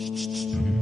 You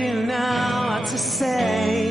didn't know what to say.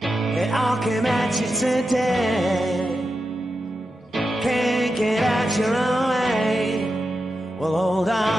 It all came at you today. Can't get out your own way. Well, hold on,